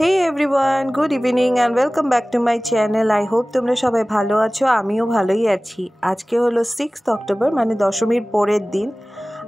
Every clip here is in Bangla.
Hey everyone good evening and welcome back to my channel I hope তোমরা সবাই ভালো আছো, আমিও ভালোই আছি। আজকে হলো সিক্সথ অক্টোবর মানে দশমীর পরের দিন।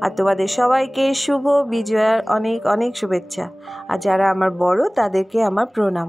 আর তোমাদের সবাইকে শুভ বিজয়ার অনেক অনেক শুভেচ্ছা। আর যারা আমার বড়, তাদেরকে আমার প্রণাম।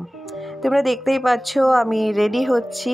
তোমরা দেখতেই পাচ্ছ, আমি রেডি হচ্ছি।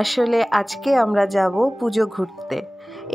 আসলে আজকে আমরা যাব পুজো ঘুরতে।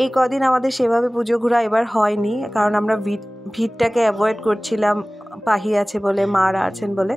এই কদিন আমাদের সেভাবে পুজো ঘোরা এবার হয়নি, কারণ আমরা ভিড় ভিড়টাকে অ্যাভয়েড করছিলাম, পাহি আছে বলে, মারা আছেন বলে।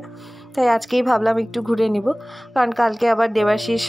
তাই আজকেই ভাবলাম একটু ঘুরে নিব, কারণ কালকে আবার দেবাশিস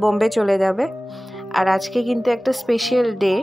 বোম্বে চলে যাবে। আর আজকে কিন্তু একটা স্পেশাল ডে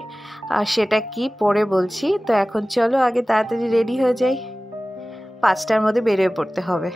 আর সেটা কি পরে বলছি। তো এখন চলো আগে তাড়াতাড়ি রেডি হয়ে যাই। পাঁচটার মধ্যে বেরিয়ে পড়তে হবে।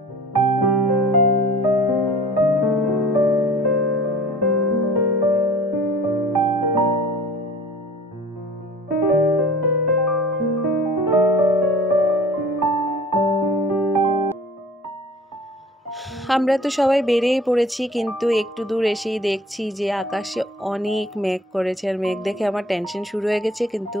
আমরা তো সবাই বেরিয়ে পড়েছি, কিন্তু একটু দূর এসেই দেখছি যে আকাশে অনেক মেঘ করেছে। আর মেঘ দেখে আমার টেনশন শুরু হয়ে গেছে, কিন্তু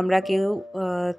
আমরা কেউ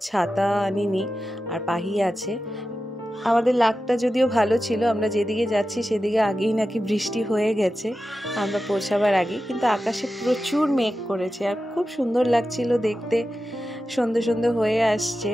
ছাতা আনিনি আর পাহি আছে। আমাদের লাকটা যদিও ভালো ছিল, আমরা যেদিকে যাচ্ছি সেদিকে আগেই নাকি বৃষ্টি হয়ে গেছে, আমরা পৌঁছাবার আগে কিন্তু আকাশে প্রচুর মেঘ করেছে। আর খুব সুন্দর লাগছিল দেখতে, সন্ধে সন্ধে হয়ে আসছে।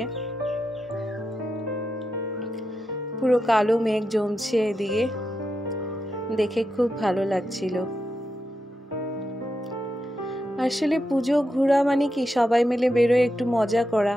পুরো কালো মেঘ জমছে এদিকে। দেখে খুব ভালো লাগছিল। আসলে পুজো, ঘোরা মানে কি? সবাই মিলে বেরোয় একটু মজা করা,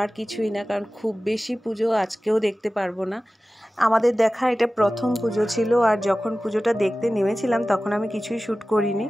আর কিছুই না, কারণ খুব বেশি পুজো আজকেও দেখতে পারব না। আমাদের দেখা এটা প্রথম পুজো ছিল, আর যখন পুজোটা দেখতে নেমেছিলাম, তখন আমি কিছুই শ্যুট করিনি।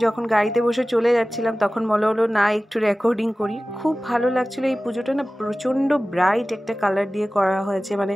যখন গাড়িতে বসে চলে যাচ্ছিলাম, তখন মনে হলো, না, একটু রেকর্ডিং করি। খুব ভালো লাগছিল এই পুজোটা। না, প্রচণ্ড ব্রাইট একটা কালার দিয়ে করা হয়েছে মানে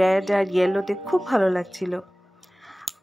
রেড আর ইয়েলোতে খুব ভালো লাগছিল।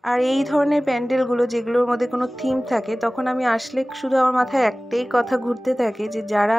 আর এই ধরনের প্যান্ডেলগুলো যেগুলোর মধ্যে কোনো থিম থাকে, তখন আমি আসলে শুধু আমার মাথায় একটাই কথা ঘুরতে থাকে যে, যারা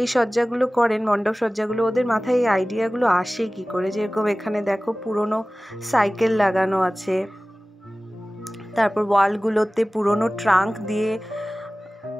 এই সজ্জাগুলো করেন, মণ্ডপ সজ্জাগুলো, ওদের মাথায় এই আইডিয়াগুলো আসে কি করে? যেরকম এখানে দেখো, পুরনো সাইকেল লাগানো আছে। তারপর ওয়ালগুলোতে পুরনো ট্রাঙ্ক দিয়ে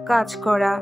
কাজ করা।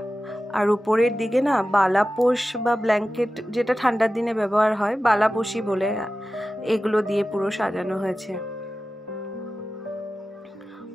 আর উপরের দিকে না বালাপোষ বা ব্ল্যাঙ্কেট যেটা ঠান্ডার দিনে ব্যবহার হয় বালাপোষই বলে, এগুলো দিয়ে পুরো সাজানো হয়েছে।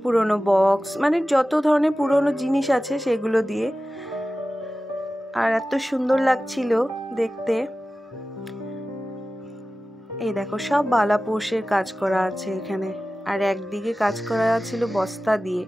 পুরনো বক্স মানে যত ধরনের পুরনো জিনিস আছে সেগুলো দিয়ে। আর এত সুন্দর লাগছিল দেখতে। এই দেখো সব বালাপোষের কাজ করা আছে এখানে। আর একদিকে কাজ করা ছিল বস্তা দিয়ে।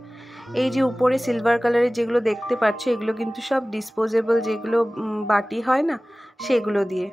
এই যে উপরে সিলভার কালারের যেগুলো দেখতে পাচ্ছ, এগুলো কিন্তু সব ডিসপোজেবল যেগুলো বাটি হয় না, সেগুলো দিয়ে।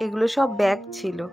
এগুলো সব ব্যাগ ছিল।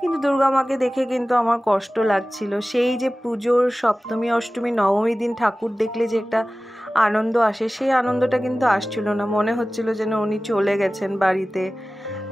কিন্তু দুর্গা মাকে দেখে কিন্তু আমার কষ্ট লাগছিল। সেই যে পুজোর সপ্তমী, অষ্টমী, নবমী দিন ঠাকুর দেখলে যে একটা আনন্দ আসে, সেই আনন্দটা কিন্তু আসছিল না। মনে হচ্ছিল যেন উনি চলে গেছেন বাড়িতে।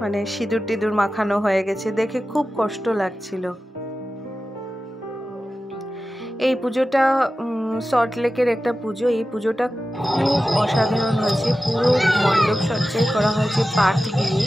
মানে সিঁদুর টিঁদুর মাখানো হয়ে গেছে। দেখে খুব কষ্ট লাগছিল। এই পুজোটা সল্টলেকের একটা পুজো। এই পুজোটা খুব অসাধারণ হয়েছে। পুরো মণ্ডপ সজ্জাই করা হয়েছে পাট দিয়ে।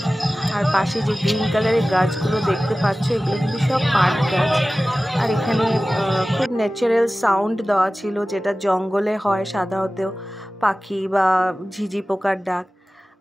আর পাশে যে গ্রিন কালারের গাছগুলো দেখতে পাচ্ছ, এগুলো কিন্তু সব পাট গাছ। আর এখানে খুব ন্যাচারাল সাউন্ড দেওয়া ছিল, যেটা জঙ্গলে হয় সাধারণত পাখি বা ঝিঝি পোকার ডাক।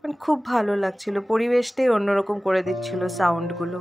মানে খুব ভালো লাগছিল। পরিবেশটাই অন্যরকম করে দিচ্ছিল সাউন্ডগুলো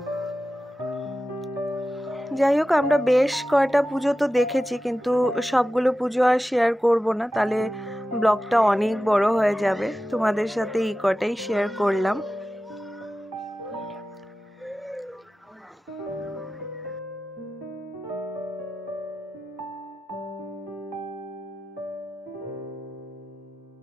যাই হোক, আমরা বেশ কয়টা পুজো তো দেখেছি, কিন্তু সবগুলো পুজো আর শেয়ার করব না। তাহলে ব্লগটা অনেক বড় হয়ে যাবে। তোমাদের সাথে এই কটাই শেয়ার করলাম।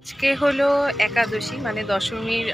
আজকে হলো একাদশী মানে দশমীর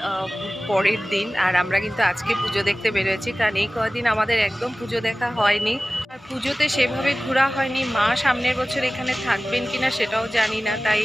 পরের দিন। আর আমরা কিন্তু আজকে পুজো দেখতে বেরোয়েছি, কারণ এই কদিন আমাদের একদম পুজো দেখা হয়নি। আর পুজোতে সেভাবে ঘোরা হয়নি। মা সামনের বছর এখানে থাকবেন কিনা সেটাও জানি না। তাই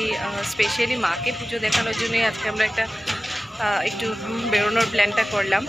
স্পেশালি মাকে পুজো দেখানোর জন্যই আজকে আমরা একটা একটু বেরোনোর প্ল্যানটা করলাম।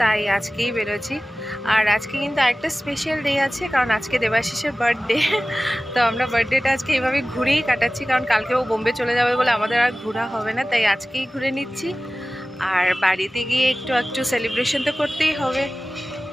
তাই আজকেই বেরোছি আর আজকে কিন্তু আরেকটা স্পেশাল ডে আছে, কারণ আজকে দেবাশিসের বার্থডে তো আমরা বার্থডেটা আজকে এইভাবে ঘুরেই কাটাচ্ছি, কারণ কালকে ও বোম্বে চলে যাবে বলে আমাদের আর ঘোরা হবে না, তাই আজকেই ঘুরে নিচ্ছি। আর বাড়িতে গিয়ে একটু একটু সেলিব্রেশন তো করতেই হবে।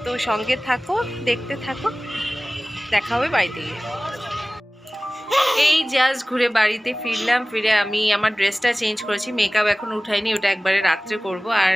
তো সঙ্গে থাকো, দেখতে থাকো, দেখা হবে বাড়িতে গিয়ে। এই জাস্ট ঘুরে বাড়িতে ফিরলাম, ফিরে আমি, আমার ড্রেসটা চেঞ্জ করেছি মেকআপ এখন উঠাইনি, ওটা একবারে রাত্রে করব। আর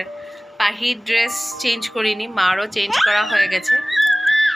পাহির ড্রেস চেঞ্জ করিনি, মারও চেঞ্জ করা হয়ে গেছে।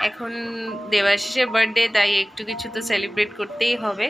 এখন দেবাশিসের বার্থডে তাই একটু কিছু তো সেলিব্রেট করতেই হবে।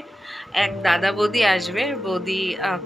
এক দাদা বৌদি আসবে, বৌদি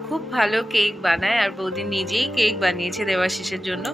খুব ভালো কেক বানায় আর বৌদি নিজেই কেক বানিয়েছে দেবাশিসের জন্য।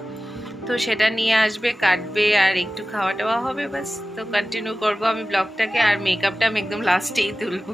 তো সেটা নিয়ে আসবে, কাটবে আর একটু খাওয়া টাওয়া হবে বাস তো কন্টিনিউ করব আমি ব্লগটাকে আর মেকআপটা আমি একদম লাস্টেই তুলবো।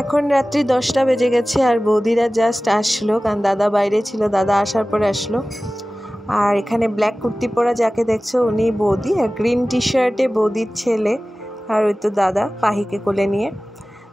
এখন রাত্রি দশটা বেজে গেছে আর বৌদিরা জাস্ট আসলো, কারণ দাদা বাইরে ছিল, দাদা আসার পরে আসলো। আর এখানে ব্ল্যাক কুর্তি পরা যাকে দেখছ, উনি বৌদি, আর গ্রিন টি শার্টে বৌদির ছেলে, আর ওই তো দাদা পাহিকে কোলে নিয়ে।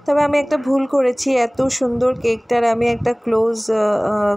তবে আমি একটা ভুল করেছি, এত সুন্দর কেকটার আমি একটা ক্লোজ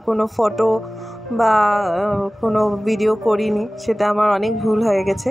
কোনো ফটো বা কোনো ভিডিও করিনি, সেটা আমার অনেক ভুল হয়ে গেছে।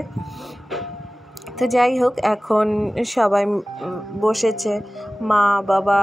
তো যাই হোক, এখন সবাই বসেছে। মা, বাবা,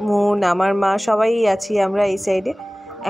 মুন, আমার মা, সবাই আছি আমরা এই সাইডে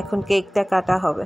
এখন কেকটা কাটা হবে।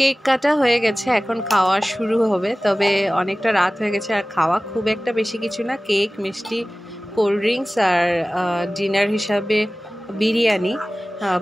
কেক কাটা হয়ে গেছে, এখন খাওয়া শুরু হবে। তবে অনেকটা রাত হয়ে গেছে, আর খাওয়া খুব একটা বেশি কিছু না। কেক, মিষ্টি, কোল্ড ড্রিঙ্কস আর ডিনার হিসাবে বিরিয়ানি।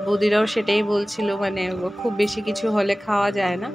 বৌদিরাও সেটাই বলছিল মানে খুব বেশি কিছু হলে খাওয়া যায় না।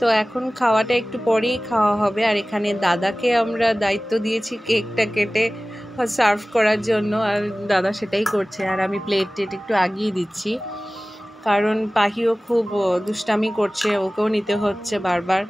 তো এখন খাওয়াটা একটু পরেই খাওয়া হবে। আর এখানে দাদাকে আমরা দায়িত্ব দিয়েছি কেকটা কেটে সার্ভ করার জন্য, আর দাদা সেটাই করছে। আর আমি প্লেট টেট একটু আগিয়ে দিচ্ছি। কারণ পাখিও খুব দুষ্টামি করছে, ওকেও নিতে হচ্ছে বারবার।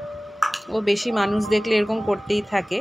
ও বেশি মানুষ দেখলে এরকম করতেই থাকে।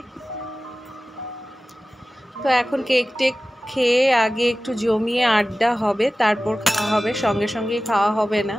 তো এখন কেক টেক খেয়ে আগে একটু জমিয়ে আড্ডা হবে, তারপর খাওয়া হবে, সঙ্গে সঙ্গেই খাওয়া হবে না।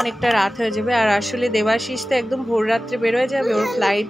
অনেকটা রাত হয়ে যাবে। আর আসলে দেবাশিস তো একদম ভোর রাত্রে বেরোয় যাবে, ওর ফ্লাইট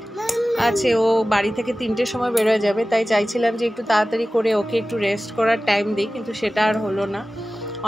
আছে, ও বাড়ি থেকে তিনটের সময় বেরোয় যাবে। তাই চাইছিলাম যে একটু তাড়াতাড়ি করে ওকে একটু রেস্ট করার টাইম দিই, কিন্তু সেটা আর হলো না।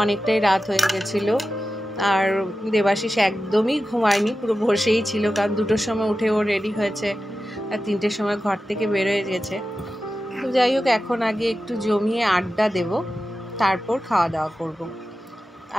অনেকটাই রাত হয়ে গেছিল। আর দেবাশিস একদমই ঘুমায়নি, পুরো বসেই ছিল কারণ দুটোর সময় উঠে ও রেডি হয়েছে আর তিনটের সময় ঘর থেকে বেরোয় গেছে। তো যাই হোক, এখন আগে একটু জমিয়ে আড্ডা দেব, তারপর খাওয়া দাওয়া করব।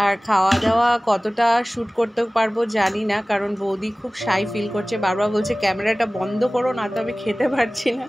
আর খাওয়া দাওয়া কতটা শ্যুট করতে পারব জানি না, কারণ বৌদি খুব সাই ফিল করছে। বারবার বলছে, ক্যামেরাটা বন্ধ করো না তো আমি খেতে পারছি না।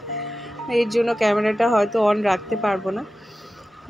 এর জন্য ক্যামেরাটা হয়তো অন রাখতে পারব না।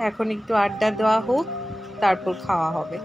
এখন একটু আড্ডা দেওয়া হোক। তারপর খাওয়া হবে।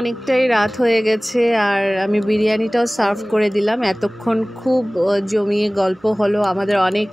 অনেকটাই রাত হয়ে গেছে আর আমি বিরিয়ানিটাও সার্ভ করে দিলাম। এতক্ষণ খুব জমিয়ে গল্প হলো, আমাদের অনেক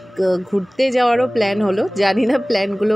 ঘুরতে যাওয়ারও প্ল্যান হলো। জানি না প্ল্যানগুলো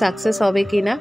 সাকসেস হবে কি না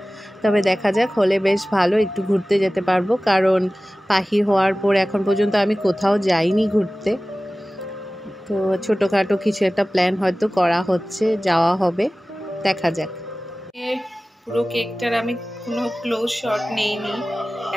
তবে দেখা যাক, হলে বেশ ভালো একটু ঘুরতে যেতে পারব। কারণ পাখি হওয়ার পর এখন পর্যন্ত আমি কোথাও যাইনি ঘুরতে। তো ছোটোখাটো কিছু একটা প্ল্যান হয়তো করা হচ্ছে, যাওয়া হবে, দেখা যাক। পুরো কেকটার আমি কোনো ক্লোজ শট নেইনি।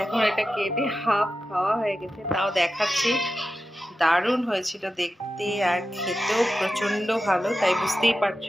এখন এটা কেটে হাফ খাওয়া হয়ে গেছে, তাও দেখাচ্ছি। দারুণ হয়েছিল দেখতে আর খেতেও প্রচণ্ড ভালো, তাই বুঝতেই পারছ।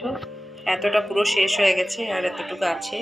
এতটা পুরো শেষ হয়ে গেছে আর এতটুকু আছে।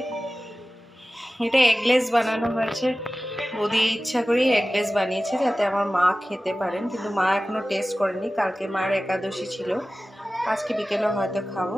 এটা এগলেস বানানো হয়েছে। বৌদি ইচ্ছা করেই এগলেস বানিয়েছে যাতে আমার মা খেতে পারেন, কিন্তু মা এখনও টেস্ট করেনি। কালকে মার একাদশী ছিল। আজকে বিকেলে হয়তো খাব।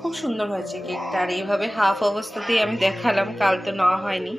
খুব সুন্দর হয়েছে কেকটা। আর এইভাবে হাফ অবস্থাতেই আমি দেখালাম, কাল তো নেওয়া হয়নি।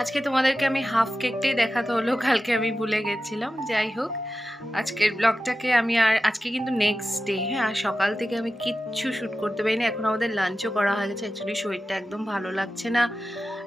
আজকে তোমাদেরকে আমি হাফ কেকটাই দেখাতে হলো, কালকে আমি ভুলে গেছিলাম, যাই হোক। আজকের ব্লগটাকে আমি আর, আজকে কিন্তু নেক্সট ডে হ্যাঁ আর সকাল থেকে আমি কিচ্ছু শ্যুট করতে পারিনি, এখন আমাদের লাঞ্চও করা হয়ে গেছে অ্যাকচুয়ালি শরীরটা একদম ভালো লাগছে না,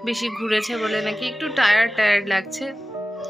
বেশি ঘুরেছে বলে নাকি একটু টায়ার্ড টায়ার্ড লাগছে।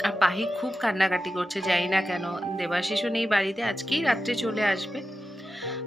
আর পাহি খুব কান্নাকাটি করছে, যাই না কেন? দেবাশিসও নেই বাড়িতে, আজকেই রাত্রে চলে আসবে।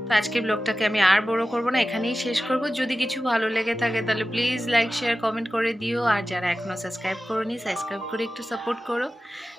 তো আজকের ব্লগটাকে আমি আর বড় করব না, এখানেই শেষ করব। যদি কিছু ভালো লেগে থাকে তাহলে প্লিজ লাইক শেয়ার কমেন্ট করে দিও। আর যারা এখনও সাবস্ক্রাইব করোনি সাবস্ক্রাইব করে একটু সাপোর্ট করো।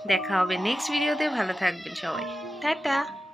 দেখা হবে নেক্সট ভিডিওতে ভালো থাকবেন সবাই। টাটা!